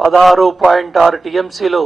పదహారు పాయింట్ ఆరు టీఎంసీలు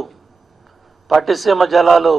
పట్టిసీమ జలాలు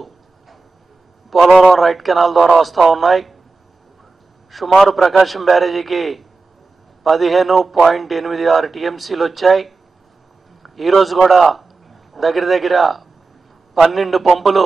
పోలవరం రైట్ కెనాల్ ద్వారా వస్తూ ఉన్నాయి. సుమారు ప్రకాశం బ్యారేజీకి పదిహేను పాయింట్ ఎనిమిది ఆరు టీఎంసీలు వచ్చాయి. ఈరోజు కూడా దగ్గర దగ్గర పన్నెండు పంపులు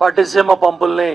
పట్టిసీమ పంపుల్ని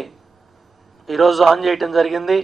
ఈరోజు ఆన్ చేయటం జరిగింది.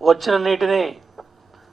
వచ్చిన నీటిని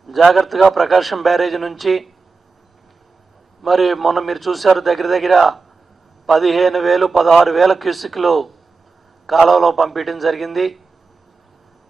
జాగ్రత్తగా ప్రకాశం బ్యారేజ్ నుంచి మరి మొన్న మీరు చూశారు దగ్గర దగ్గర పదిహేను వేలు పదహారు వేల క్యూసిక్లు కాలువలో పంపించడం జరిగింది.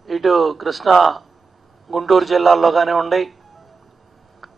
ఇటు కృష్ణా గుంటూరు జిల్లాల్లో కానివ్వండి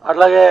అట్లాగే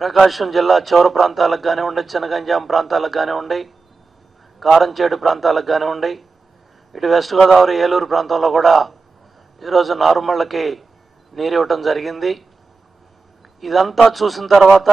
ప్రకాశం జిల్లా చివర ప్రాంతాలకు కానివ్వండి చిన్నగంజాం ప్రాంతాలకు కానివ్వండి కారంచేడు ప్రాంతాలకు కానివ్వండి ఇటు వెస్ట్ గోదావరి ఏలూరు ప్రాంతంలో కూడా ఈరోజు నారుమళ్ళకి నీరు ఇవ్వటం జరిగింది. ఇదంతా చూసిన తర్వాత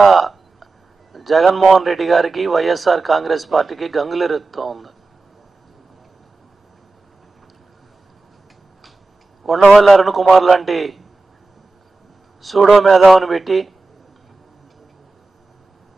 జగన్మోహన్ రెడ్డి గారికి వైఎస్ఆర్ కాంగ్రెస్ పార్టీకి గంగులెరుతూ ఉంది. ఉండవల్లి అరుణ్ కుమార్ లాంటి సూడో మేధావిని పెట్టి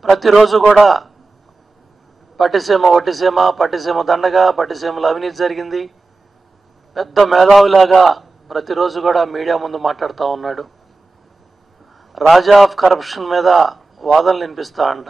ప్రతిరోజు కూడా పట్టిసీమ ఒట్టిసీమ పట్టిసీమ దండగా పట్టిసీమలో అవినీతి జరిగింది. పెద్ద మేధావిలాగా ప్రతిరోజు కూడా మీడియా ముందు మాట్లాడుతూ ఉన్నాడు. రాజా ఆఫ్ కరప్షన్ మీద వాదనలు వినిపిస్తా అంట.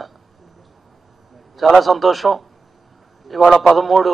చాలా సంతోషం. ఇవాళ పదమూడు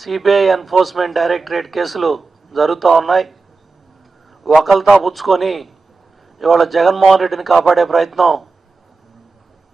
సిబిఐ ఎన్ఫోర్స్మెంట్ డైరెక్టరేట్ కేసులు జరుగుతూ ఉన్నాయి. ఒకరితో పుచ్చుకొని ఇవాళ జగన్మోహన్ రెడ్డిని కాపాడే ప్రయత్నం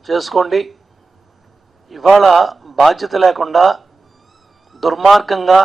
చేసుకోండి. ఇవాళ బాధ్యత లేకుండా దుర్మార్గంగా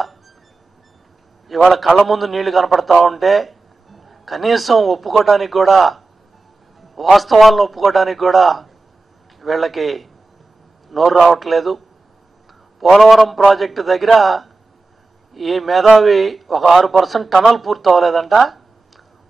ఇవాళ కళ్ళ ముందు నీళ్ళు కనపడతా ఉంటే కనీసం ఒప్పుకోవటానికి కూడా వాస్తవాలను ఒప్పుకోవడానికి కూడా వీళ్ళకి నోరు రావట్లేదు. పోలవరం ప్రాజెక్టు దగ్గర ఈ మేధావి ఒక ఆరు పర్సెంట్ టనల్ పూర్తి అవ్వలేదంట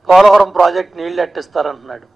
పోలవరం ప్రాజెక్ట్ నీళ్ళు ఎట్టిస్తారంటున్నాడు.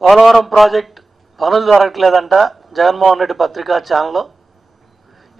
పోలవరం ప్రాజెక్ట్ పనులు జరగట్లేదంట. జగన్మోహన్ రెడ్డి పత్రికా ఛానల్లో.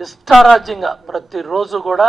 ఇష్టారాజ్యంగా ప్రతిరోజు కూడా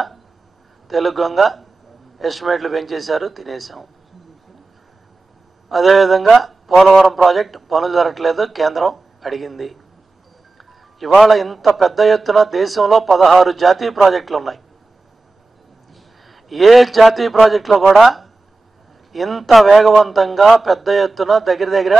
తెలుగుగా ఎస్టిమేట్లు పెంచేశారు తినేసాం అదేవిధంగా పోలవరం ప్రాజెక్ట్ పనులు జరగట్లేదు కేంద్రం అడిగింది. ఇవాళ ఇంత పెద్ద ఎత్తున దేశంలో పదహారు జాతీయ ప్రాజెక్టులు ఉన్నాయి. ఏ జాతీయ ప్రాజెక్టులో కూడా ఇంత వేగవంతంగా పెద్ద ఎత్తున దగ్గర దగ్గర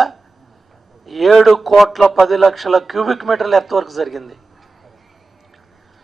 ఏడు కోట్ల పది లక్షల క్యూబిక్ మీటర్ల ఎర్త్ వర్క్ జరిగింది.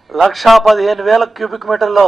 లక్షా పదిహేను వేల క్యూబిక్ మీటర్లో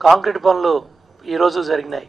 కాంక్రీట్ పనులు ఈరోజు జరిగినాయి.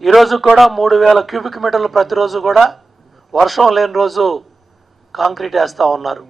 ఈరోజు కూడా మూడు వేల క్యూబిక్ మీటర్లు ప్రతిరోజు కూడా వర్షం లేని రోజు కాంక్రీట్ వేస్తూ ఉన్నారు.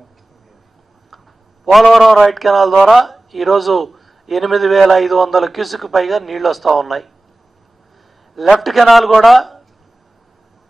పోలవరం రైట్ కెనాల్ ద్వారా ఈరోజు ఎనిమిది వేల ఐదు వందల క్యూసిక్ పైగా నీళ్ళు వస్తూ ఉన్నాయి. లెఫ్ట్ కెనాల్ కూడా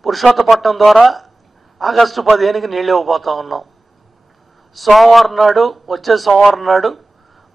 పురుషోత్తపట్నం ద్వారా ఆగస్టు పదిహేనుకి నీళ్ళు ఇవ్వబోతా ఉన్నాం. సోమవారం నాడు వచ్చే సోమవారం నాడు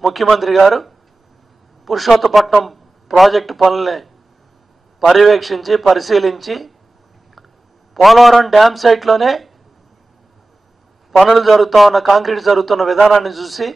ముఖ్యమంత్రి గారు పురుషోత్తపట్నం ప్రాజెక్టు పనుల్ని పర్యవేక్షించి పరిశీలించి పోలవరం డ్యామ్ సైట్లోనే పనులు జరుగుతూ ఉన్న కాంక్రీట్ జరుగుతున్న విధానాన్ని చూసి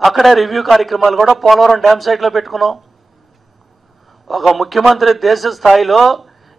అక్కడే రివ్యూ కార్యక్రమాలు కూడా పోలవరం డ్యామ్ సైట్లో పెట్టుకున్నాం. ఒక ముఖ్యమంత్రి దేశ స్థాయిలో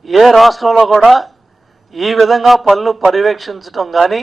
ఏ రాష్ట్రంలో కూడా ఈ విధంగా పనులు పర్యవేక్షించడం కానీ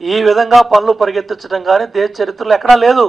ఈ విధంగా పనులు పరిగెత్తించడం కానీ దేశ చరిత్రలో ఎక్కడా లేదు.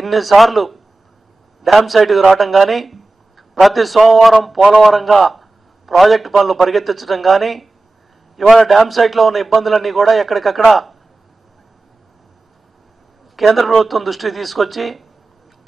ఇన్నిసార్లు డ్యామ్ సైట్కి రావటం కానీ ప్రతి సోమవారం పోలవరంగా ప్రాజెక్టు పనులు పరిగెత్తించడం కానీ ఇవాళ డ్యామ్ సైట్లో ఉన్న ఇబ్బందులన్నీ కూడా ఎక్కడికక్కడ కేంద్ర ప్రభుత్వం దృష్టికి తీసుకొచ్చి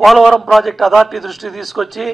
పోలవరం ప్రాజెక్ట్ అథారిటీ దృష్టికి తీసుకొచ్చి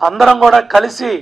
అందరం కూడా కలిసి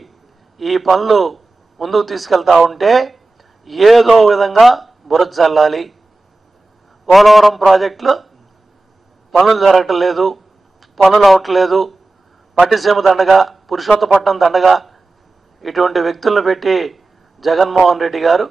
ఈ పనులు ముందుకు తీసుకెళ్తా ఉంటే ఏదో విధంగా బురద చల్లాలి పోలవరం ప్రాజెక్టులు పనులు జరగటం లేదు పనులు అవట్లేదు పట్టిసీమ దండగా పురుషోత్తపట్నం దండగా ఇటువంటి వ్యక్తులను పెట్టి జగన్మోహన్ రెడ్డి గారు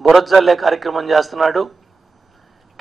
బురజల్లే కార్యక్రమం చేస్తున్నాడు.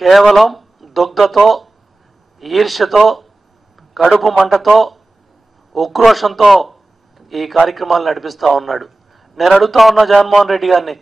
కేవలం దుగ్ధతో ఈర్ష్యతో కడుపు మంటతో ఉక్రోషంతో ఈ కార్యక్రమాలు నడిపిస్తూ ఉన్నాడు. నేను అడుగుతా ఉన్నా జగన్మోహన్ రెడ్డి గారిని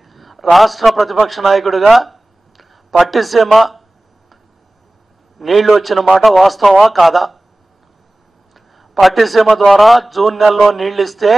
రాష్ట్ర ప్రతిపక్ష నాయకుడిగా పట్టిసీమ నీళ్ళు వచ్చిన మాట వాస్తవా కాదా? పట్టిసీమ ద్వారా జూన్ నెలలో నీళ్ళు ఇస్తే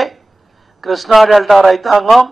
కృష్ణా డెల్టా రైతాంగం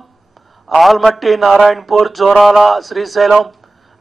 ఆల్మట్టి నారాయణపూర్ జోరాల శ్రీశైలం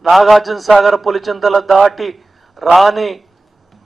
నాగార్జున సాగర్ పులిచింతల దాటి రాని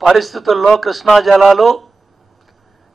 పరిస్థితుల్లో కృష్ణా జలాలు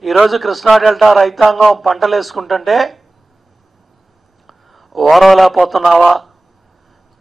ఈరోజు కృష్ణా డెల్టా రైతాంగం పంటలు వేసుకుంటుంటే ఓరవలేకపోతున్నావా?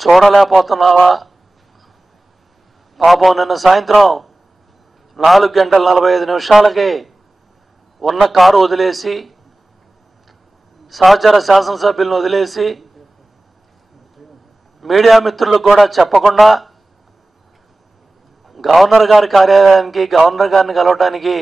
చూడలేకపోతున్నావా? పాపం నిన్న సాయంత్రం నాలుగు గంటల నలభై ఐదు నిమిషాలకి ఉన్న కారు వదిలేసి సహచర శాసనసభ్యులను వదిలేసి మీడియా మిత్రులకు కూడా చెప్పకుండా గవర్నర్ గారి కార్యాలయానికి గవర్నర్ గారిని కలవటానికి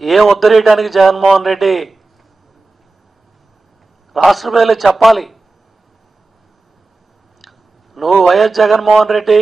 ఏం ఉద్ధరించడానికి జగన్మోహన్ రెడ్డి రాష్ట్ర ప్రజలకు చెప్పాలి. నువ్వు వైఎస్ జగన్మోహన్ రెడ్డి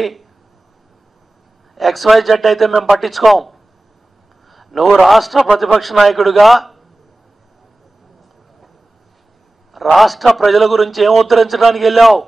ఎక్స్వైజెడ్ అయితే మేము పట్టించుకోం. నువ్వు రాష్ట్ర ప్రతిపక్ష నాయకుడిగా రాష్ట్ర ప్రజల గురించి ఏం ఉద్ధరించడానికి వెళ్ళావు?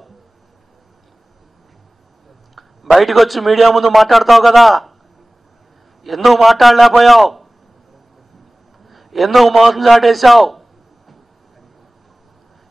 బయటకు వచ్చి మీడియా ముందు మాట్లాడతావు కదా? ఎందుకు మాట్లాడలేకపోయావు? ఎందుకు మోసం చాటేశావు?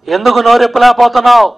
ఎందుకు నోరెప్పలేకపోతున్నావు?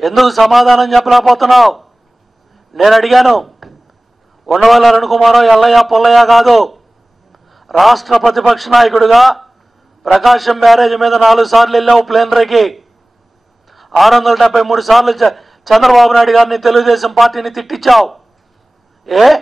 ఎందుకు సమాధానం చెప్పలేకపోతున్నావు? నేను అడిగాను. ఉండవల్లి అరుణ్ కుమారో ఎల్లయ్య పుల్లయ్య కాదు. రాష్ట్ర ప్రతిపక్ష నాయకుడిగా ప్రకాశం బ్యారేజ్ మీద నాలుగు సార్లు వెళ్ళావు ప్లేనరీకి. ఆరు వందల డెబ్బై మూడు సార్లు చ- చంద్రబాబు నాయుడు గారిని తెలుగుదేశం పార్టీని తిట్టించావు. ఏ?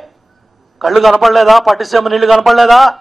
కళ్ళు కనపడలేదా? పట్టిసీమ నీళ్ళు కనపడలేదా?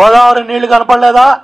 గోదావరి నీళ్ళు కనపడలేదా?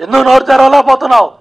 ఎందుకు నోరు తెరవలేకపోతున్నావు?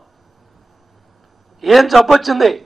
ఏం చెప్పొచ్చింది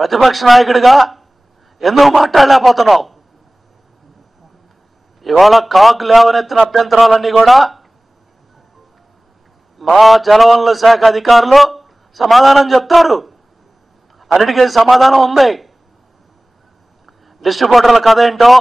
ప్రతిపక్ష నాయకుడిగా ఎందుకు మాట్లాడలేకపోతున్నావు? ఇవాళ కాగ్ లేవనెత్తిన అభ్యంతరాలన్నీ కూడా మా జలవనరుల శాఖ అధికారులు సమాధానం చెప్తారు. అన్నిటికీ సమాధానం ఉంది. డిస్ట్రిబ్యూటర్ల కథ ఏంటో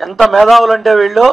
ఎంత మేధావులు అంటే వీళ్ళు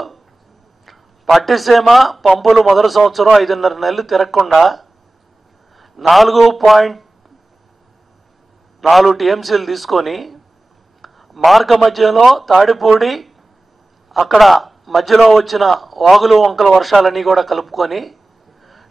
పట్టిసీమ పంపులు మొదటి సంవత్సరం ఐదున్నర నెలలు తిరగకుండా నాలుగు పాయింట్ నాలుగు టీఎంసీలు తీసుకొని మార్గ మధ్యలో తాడిపూడి అక్కడ మధ్యలో వచ్చిన వాగులు వంకల వర్షాలన్నీ కూడా కలుపుకొని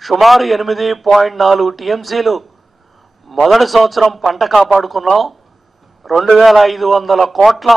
సుమారు ఎనిమిది పాయింట్ నాలుగు టీఎంసీలు మొదటి సంవత్సరం పంట కాపాడుకున్నాం. రెండు వేల ఐదు వందల కోట్ల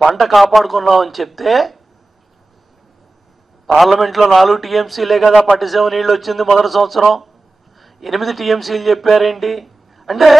పంట కాపాడుకున్నాం అని చెప్తే పార్లమెంట్లో నాలుగు టీఎంసీలే కదా పట్టిసేవ నీళ్ళు వచ్చింది మొదటి సంవత్సరం. ఎనిమిది టీఎంసీలు చెప్పారేంటి? అంటే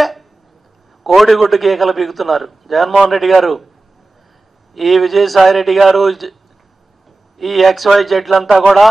కోడిగుడ్డు కేకలు పీకుతున్నారు జగన్మోహన్ రెడ్డి గారు ఈ విజయసాయి రెడ్డి గారు ఈ ఎక్స్వై జెడ్లంతా కూడా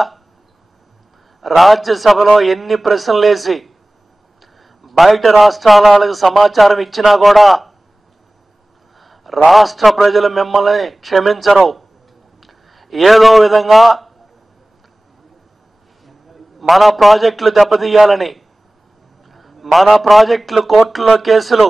రాజ్యసభలో ఎన్ని ప్రశ్నలు వేసి బయట రాష్ట్రాలకు సమాచారం ఇచ్చినా కూడా రాష్ట్ర ప్రజలు మిమ్మల్ని క్షమించరు. ఏదో విధంగా మన ప్రాజెక్టులు దెబ్బతీయాలని మన ప్రాజెక్టులు కోర్టులో కేసులు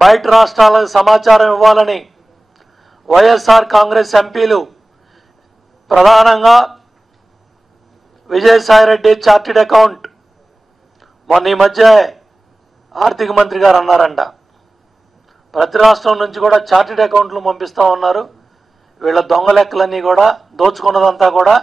బయట రాష్ట్రాలకు సమాచారం ఇవ్వాలని వైఎస్ఆర్ కాంగ్రెస్ ఎంపీలు ప్రధానంగా విజయసాయిరెడ్డి చార్టెడ్ అకౌంట్ మొన్న ఈ మధ్య ఆర్థిక మంత్రి గారు అన్నారంట. ప్రతి రాష్ట్రం నుంచి కూడా చార్టెడ్ అకౌంట్లు పంపిస్తూ ఉన్నారు. వీళ్ళ దొంగ లెక్కలన్నీ కూడా దోచుకున్నదంతా కూడా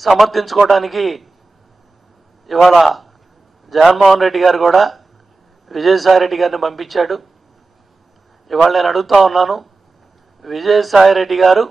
సమర్థించుకోవడానికి ఇవాళ జగన్మోహన్ రెడ్డి గారు కూడా విజయసాయి రెడ్డి గారిని పంపించాడు. ఇవాళ నేను అడుగుతా ఉన్నాను విజయసాయి రెడ్డి గారు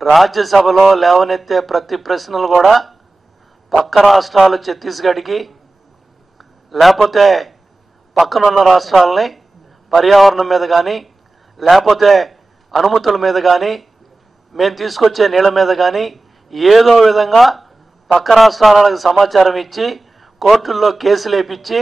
రాజ్యసభలో లేవనెత్తే ప్రతి ప్రశ్నలు కూడా పక్క రాష్ట్రాలు ఛత్తీస్గఢ్కి లేకపోతే పక్కనున్న రాష్ట్రాలని పర్యావరణం మీద కానీ లేకపోతే అనుమతుల మీద కానీ మేము తీసుకొచ్చే నీళ్ళ మీద కానీ ఏదో విధంగా పక్క రాష్ట్రాలకు సమాచారం ఇచ్చి కోర్టుల్లో కేసులు వేపించి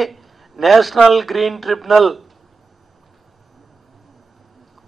నేషనల్ గ్రీన్ ట్రిబ్యునల్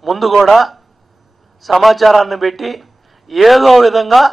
ముందు కూడా సమాచారాన్ని పెట్టి ఏదో విధంగా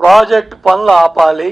ప్రాజెక్ట్ పనులు ఆపాలి.